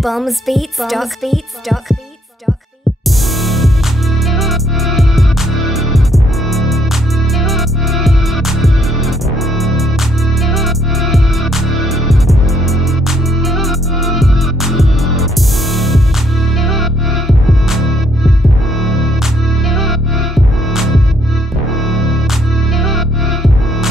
Bumsbeats.com. Bumsbeats. Bumsbeats.